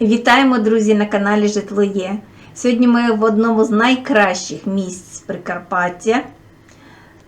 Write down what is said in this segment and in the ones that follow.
Вітаємо, друзі, на каналі Житло Є. Сьогодні ми в одному з найкращих місць Прикарпаття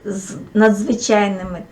з надзвичайними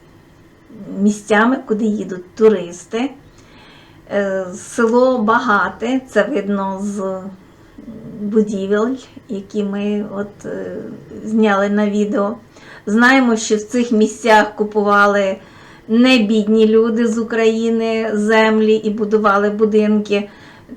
місцями, куди їдуть туристи. Е, Село Багате, це видно з будівель, які ми от, е, зняли на відео. Знаємо, що в цих місцях купували не бідні люди з України землі і будували будинки,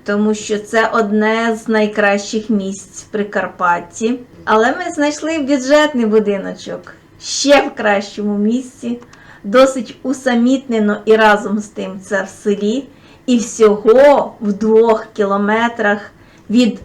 тому що це одне з найкращих місць в Прикарпатті. Але ми знайшли бюджетний будиночок ще в кращому місці, досить усамітнено і разом з тим це в селі, і всього в двох кілометрах від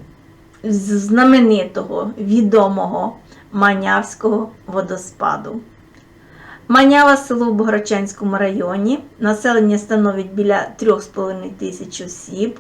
знаменитого відомого Манявського водоспаду. Манява село в Богородчанському районі. Населення становить біля 3,5 тисяч осіб.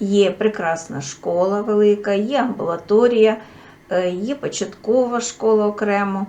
Є прекрасна школа велика, є амбулаторія, е, є початкова школа окремо,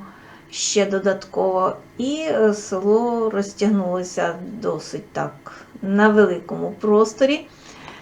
ще додатково. І е, село розтягнулося досить так на великому просторі.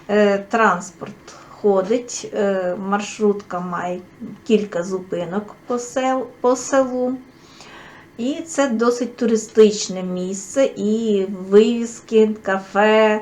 Е, Транспорт ходить, маршрутка має кілька зупинок по, сел, по селу. І це досить туристичне місце, і вивіски, кафе,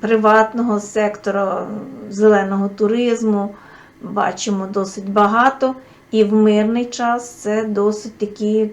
приватного сектора, зеленого туризму бачимо досить багато. І в мирний час це досить такі,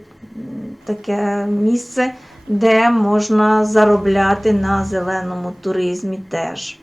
таке місце, де можна заробляти на зеленому туризмі теж.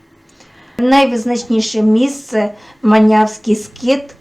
Найвизначніше місце Манявський скит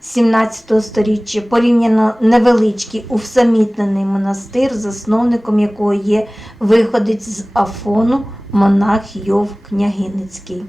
17 сторіччя, порівняно невеличкий усамітнений монастир, засновником якого є виходець з Афону монах Йов Княгиницький.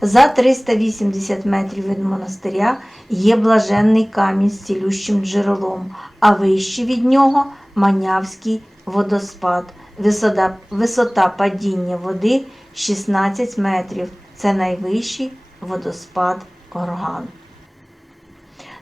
За 380 метрів від монастиря є блаженний камінь з цілющим джерелом, а вище від нього Манявський водоспад. Висота, висота падіння води 16 метрів. Це найвищий водоспад Горган.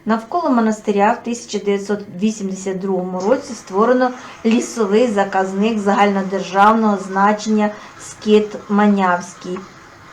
Навколо монастиря в 1982 році створено лісовий заказник загальнодержавного значення Скит Манявський.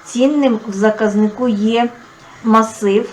Цінним в заказнику є масив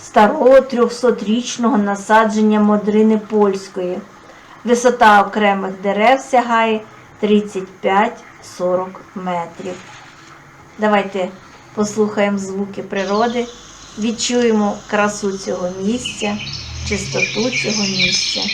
старого 300-річного насадження модрини польської. Висота окремих дерев сягає 35-40 метрів. Давайте послухаємо звуки природи, відчуємо красу цього місця, чистоту цього місця.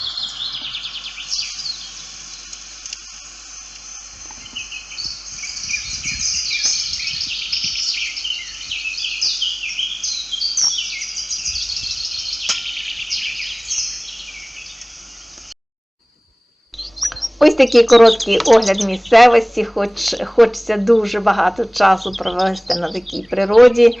Ось такий короткий огляд місцевості, хоч хочеться дуже багато часу провести на такій природі.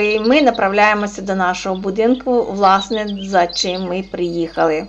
І ми направляємося до нашого будинку, власне, за чим ми приїхали.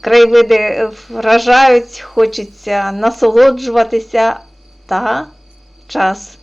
Краєвиди вражають, хочеться насолоджуватися та час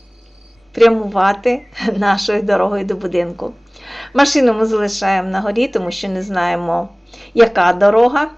прямувати нашою дорогою до будинку. Машину ми залишаємо на горі, тому що не знаємо, яка дорога.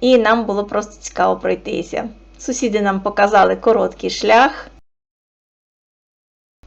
І нам було просто цікаво пройтися. Сусіди нам показали короткий шлях.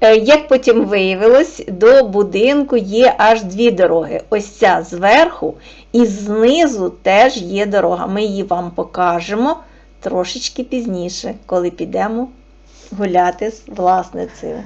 Е, Як потім виявилось, до будинку є аж дві дороги. Ось ця зверху і знизу теж є дорога. Ми її вам покажемо трошечки пізніше, коли підемо гуляти з власницею.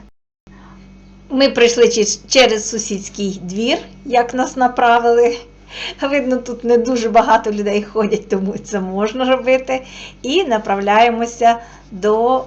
Ми прийшли через сусідський двір, як нас направили. Видно, тут не дуже багато людей ходять, тому це можна робити. І направляємося до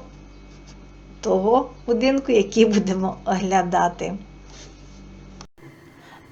того будинку, який будемо оглядати.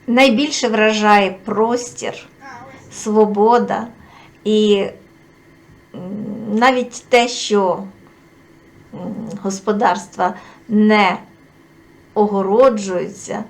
Найбільше вражає простір, свобода і навіть те, що господарства не огороджуються.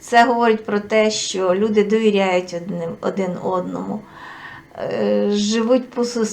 Це говорить про те, що люди довіряють одним, один одному, е, живуть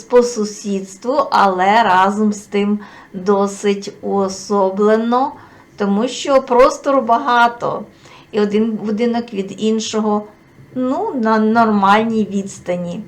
по, сусідству, але разом з тим досить уособлено, тому що простору багато, і один будинок від іншого ну, на нормальній відстані.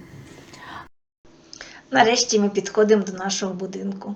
Нарешті ми підходимо до нашого будинку.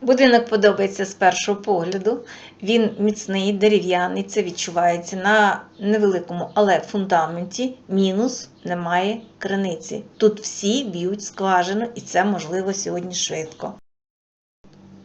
Будинок подобається з першого погляду. Він міцний, дерев'яний, це відчувається на невеликому, але фундаменті. Мінус немає криниці. Тут всі б'ють скважину, і це можливо сьогодні швидко.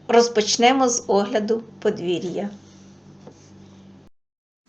Розпочнемо з огляду подвір'я.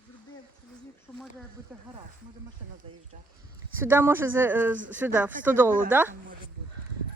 Зробив може заїжджати. Сюди сюди, в стодолу, так?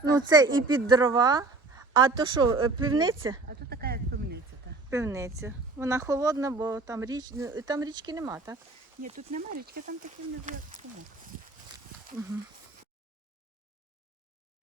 Ну це і під дрова. А то що, е, пивниця? А тут така як пивниця. Та. Пивниця. Вона холодна, бо там річ там річки нема, так? Ні, тут нема річки, там такі внизу як сумок. Угу.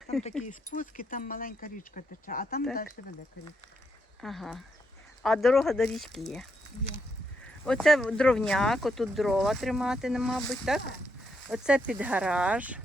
Там такі спуски, там маленька річка тече, а там Так. далі велика річка. Ага. А дорога до річки є. Є. Оце дровняк, отут дрова тримати, не мабуть, так? Оце під гараж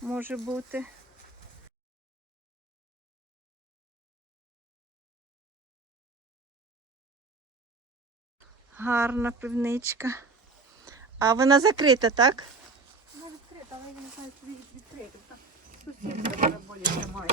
може бути. Гарна пивничка. А вона закрита, так? Вона відкрита, але я не знаю, чи її відкрити. Там сусід на болі тримає.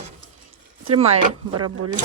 Тримає барабулю.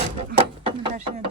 Ну,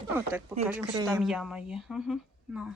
О, так покажемо, що там яма є. Угу. Ну,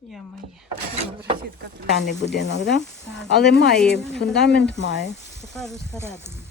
Яма є. добре, сітка. Даний будинок, так? Да? Так, Але має, фундамент має. Покажу всередині.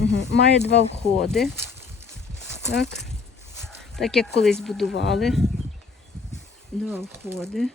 Угу. Має два входи. Так. Так як колись будували. Два входи.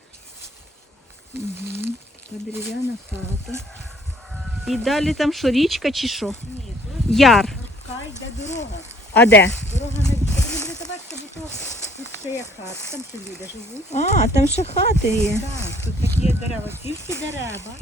Угу. Дерев'яна хата. І далі там що, річка чи що? Ні, тут Яр. горка йде дорога. А де? Дорога не не бо то тут ще є хата, там ще люди живуть. А, там ще хати є. Так, тут такі є дерева. Ці всі дерева,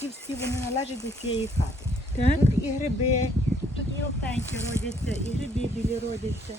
ці всі вони належать до цієї хати. Так? Тут і гриби, тут і опеньки родяться, і гриби білі родяться.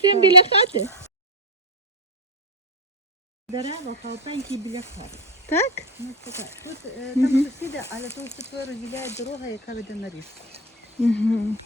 Прямо біля хати? Дерева, а біля хати. Так? Ну, так. Тут е, там сусіди, але тут тут розділяє дорога, яка веде на річку. Угу.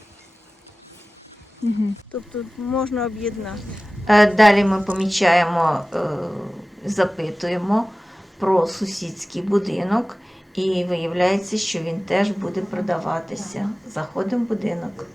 Угу. Тобто можна об'єднати. Е, Далі ми помічаємо, е, запитуємо про сусідський будинок, і виявляється, що він теж буде продаватися. Заходимо в будинок.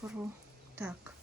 Про... Так.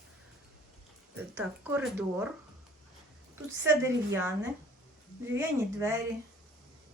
Так, коридор. Тут все дерев'яне, дерев'яні двері,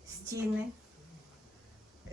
стіни.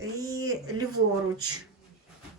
І ліворуч.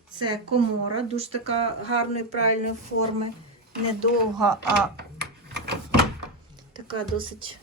Це комора, дуже така гарної, правильної форми. Не довга, а така досить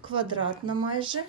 квадратна майже.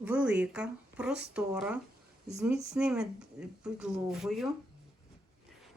Велика, простора, з міцними підлогою.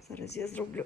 Зараз я зроблю.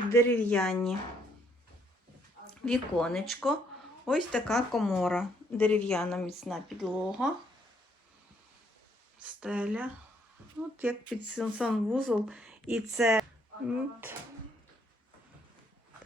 Дерев'яні. Віконечко. Ось така комора. Дерев'яна міцна підлога. Стеля. От як під санвузол. І це от,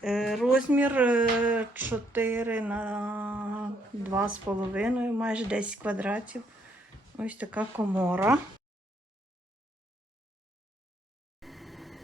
е, розмір е, 4 на 2,5, майже 10 квадратів. Ось така комора.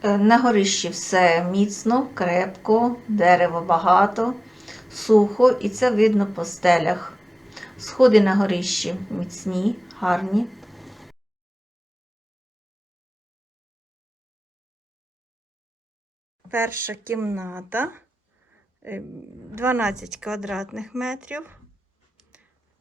На горищі все міцно, крепко, дерева багато, сухо, і це видно по стелях. Сходи на горищі міцні, гарні. Перша кімната е, 12 квадратних метрів.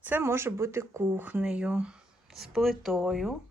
Це може бути кухнею з плитою,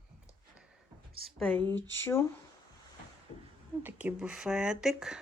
з печчю. Такий буфетик.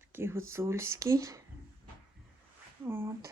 Такий гуцульський. От.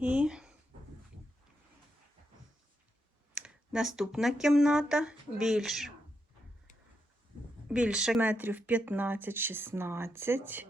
І наступна кімната більш. Більше метрів 15-16.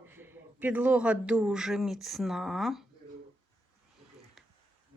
Підлога дуже міцна.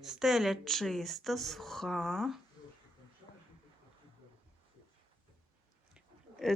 Стеля чиста, суха.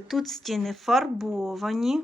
Тут стіни фарбовані.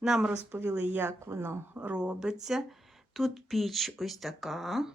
Нам розповіли, як воно робиться. Тут піч ось така.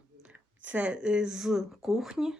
Це е, з кухні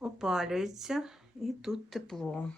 опалюється і тут тепло.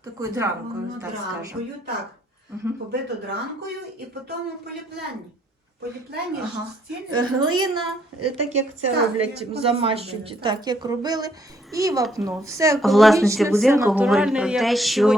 Такою дранкою, так скажемо. дранкою, так. Побито дранкою і потім поліплені. Поліплені Ага. стіни. Глина, е, так як це Так, роблять, як замащують, робили, так. як робили, і вапно. Все А власниця будинку говорить про те, що.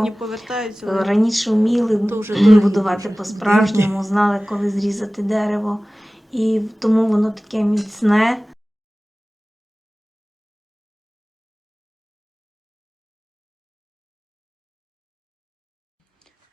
Е. Раніше вміли То вже м, дорогі будувати по-справжньому, знали, коли зрізати дерево. І тому воно таке міцне.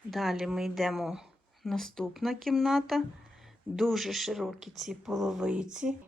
Далі ми йдемо наступна кімната. Дуже широкі ці половиці,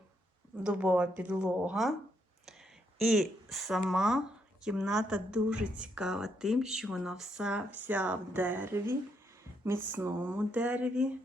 дубова підлога. І сама кімната дуже цікава тим, що вона вся, вся в дереві, міцному дереві.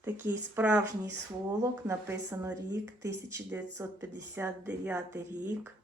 Такий справжній сволок, написано рік 1959 рік.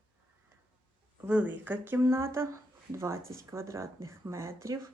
Велика кімната, 20 квадратних метрів.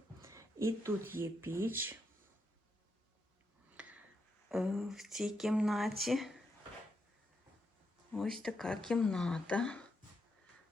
І тут є піч в цій кімнаті. Ось така кімната.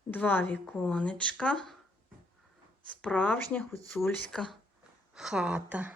Два віконечка. Справжня гуцульська хата.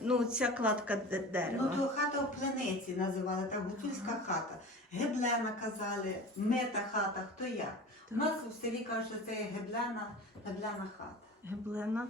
Ну, ця кладка де- дерева. Ну, то хата в плениці називали, та гуцульська хата. Геблена казали, мета хата, хто як. У нас в селі кажуть, що це є геблена, геблена хата. Геблена,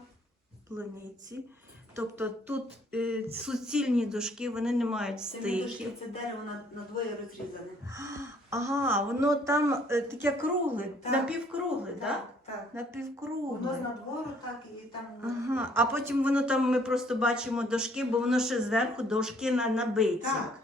планиці. Тобто тут е, суцільні дошки, вони не мають Це не дошки, стиків. це дерево на, на двоє розрізане. Ага, воно там е, таке кругле, Так. напівкругле, так? Так. Воно Напівкругле. надвору, так, і там. Ага. А потім воно там ми просто бачимо дошки, бо воно ще зверху дошки на, набиті. Так.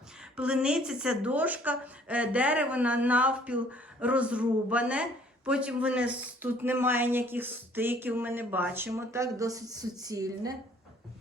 Це дошка, е, дерево на навпіл розрубане. Потім вони с- тут немає ніяких стиків, ми не бачимо, так, досить суцільне.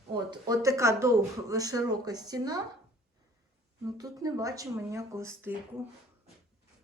От, от така довга, широка стіна. Ну тут не бачимо ніякого стику.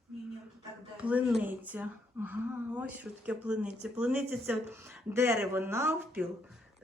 Ні, ні, так дерево. Плиниця. Ага, ось що таке плиниця. Плиниця це дерево навпіл,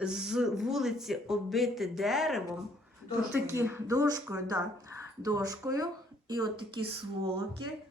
з вулиці оббите деревом. Тут Дошкою. такі дошкою, да, дошкою. І от такі сволоки.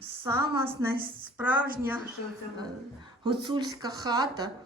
Сама це? е, гуцульська хата.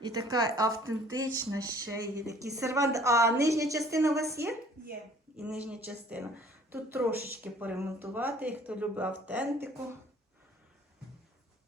І така автентична ще і такий сервант. А нижня частина у вас є? Є. і нижня частина. Тут трошечки поремонтувати, хто любить автентику.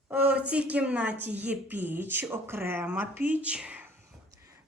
О, В цій кімнаті є піч, окрема піч,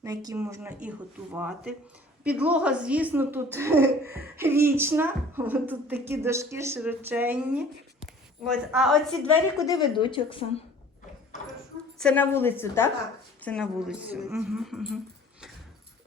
на якій можна і готувати. Підлога, звісно, тут вічна. Тут такі дошки широченні. От. А оці двері куди ведуть, Оксан? Це на вулицю, так? Так. Це на вулицю. Угу, угу.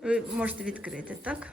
Ви можете відкрити, так?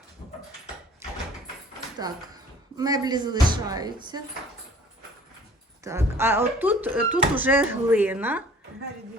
Так, меблі залишаються. Так, а отут тут уже глина.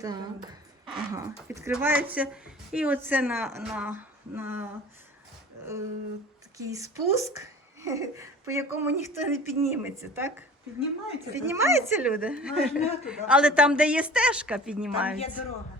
Так. Ага. Відкривається. І оце на, на, на е, такий спуск, по якому ніхто не підніметься, так? Піднімаються. Піднімаються люди? Туди. Але там, де є стежка, Там є дорога.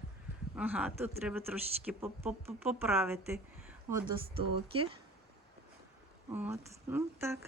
Ага, тут треба трошечки по- по- по- поправити водостоки. От, ну так.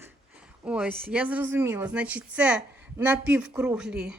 Ось, я зрозуміла. Значить, це напівкруглі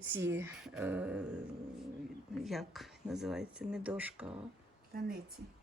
ці, е, як називається, не дошка, а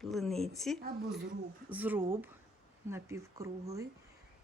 плениці, Або зруб. зруб напівкруглий.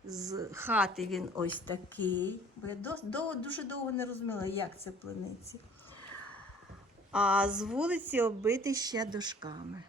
З хати він ось такий. Бо я дос- дов- дуже довго не розуміла, як це плениці. А з вулиці оббитий ще дошками.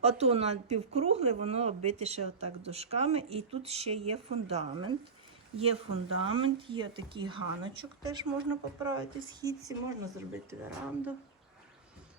Ото на півкругле, воно оббите ще отак дошками. І тут ще є фундамент. Є фундамент, є такий ганочок, теж можна поправити східці, можна зробити веранду.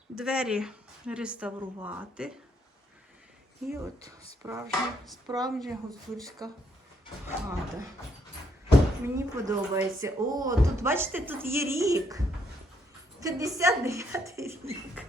Двері реставрувати. І от справжня, справжня гуцульська хата. Мені подобається. О, тут, бачите, тут є рік. 59 рік.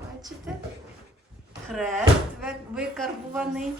Бачите? Хрест ви- викарбуваний.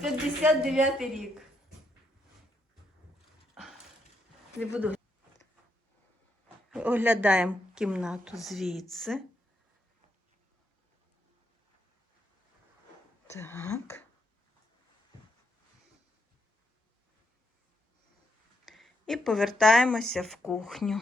59 рік. Не буду. Оглядаємо кімнату звідси. Так. І повертаємося в кухню.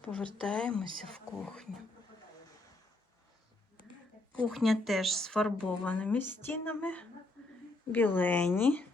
Повертаємося в кухню. Кухня теж з фарбованими стінами, білені.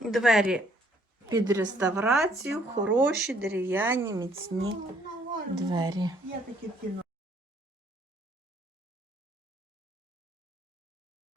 Двері під реставрацію, хороші, дерев'яні, міцні двері.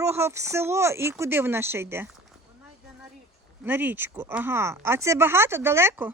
Дорога в село і куди вона ще йде? Вона йде на річку. На річку. Ага. А це багато далеко?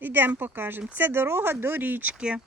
Йдемо покажемо. Це дорога до річки.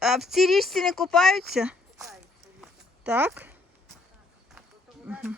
А в цій річці не купаються? Купаються. Так? Мгм.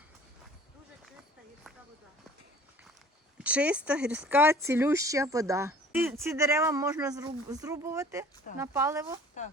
Чиста, гірська, цілюща вода. Ці, ці дерева можна зруб- зрубувати Так. на паливо? Так.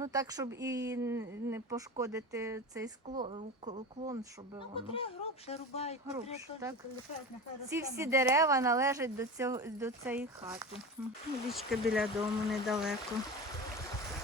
Ну так, щоб і не пошкодити цей скло, уклон, щоб воно. Котрі грубше рубають, Грубше, так. Ці всі дерева належать до, цього, до цієї хати. Річка біля дому недалеко.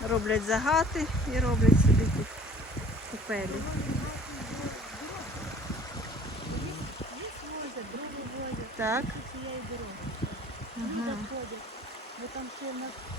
Роблять загати і роблять собі тут купелі. Так. ходять, бо там ще в нас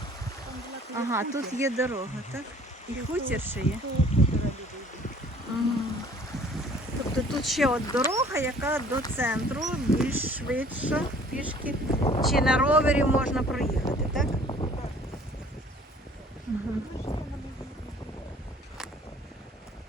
Ага, тут є дорога, так? І хутір ще є. Тобто тут ще от дорога, яка до центру більш швидша пішки. Чи на ровері можна проїхати, так?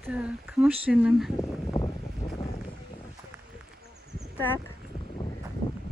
Так, машинами. Так.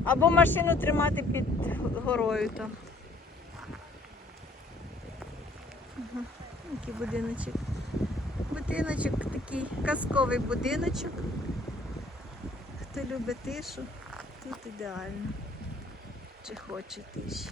Або машину тримати під горою там. Ага. Який будиночок. Будиночок такий казковий будиночок. Хто любить тишу, тут ідеально. Чи хоче тиші.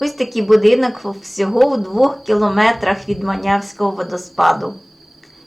Ось такий будинок всього в двох кілометрах від Манявського водоспаду.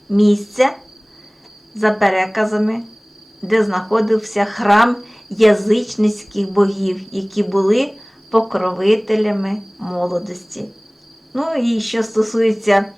Місце за переказами, де знаходився храм язичницьких богів, які були покровителями молодості. Ну і що стосується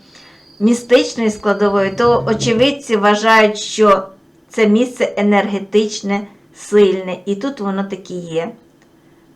містичної складової, то очевидці вважають, що це місце енергетичне, сильне, і тут воно таки є.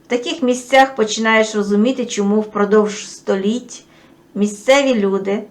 В таких місцях починаєш розуміти, чому впродовж століть місцеві люди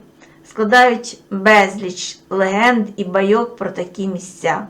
складають безліч легенд і байок про такі місця.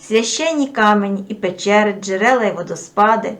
Священні камені і печери, джерела і водоспади.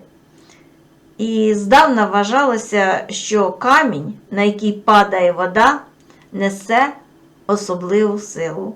І здавна вважалося, що камінь, на який падає вода, несе особливу силу.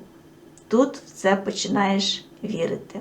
Тут в це починаєш вірити.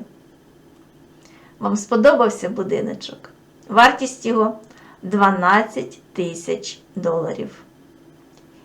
Вам сподобався будиночок? Вартість його 12 тисяч доларів.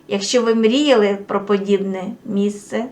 Якщо ви мріяли про подібне місце,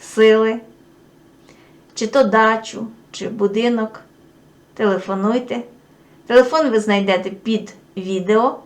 сили, чи то дачу, чи будинок, телефонуйте. Телефон ви знайдете під відео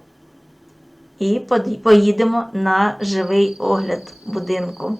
і поїдемо на живий огляд будинку.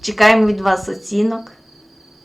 Чекаємо від вас оцінок,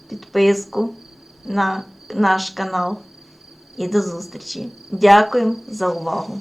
підписку на наш канал. І до зустрічі. Дякуємо за увагу!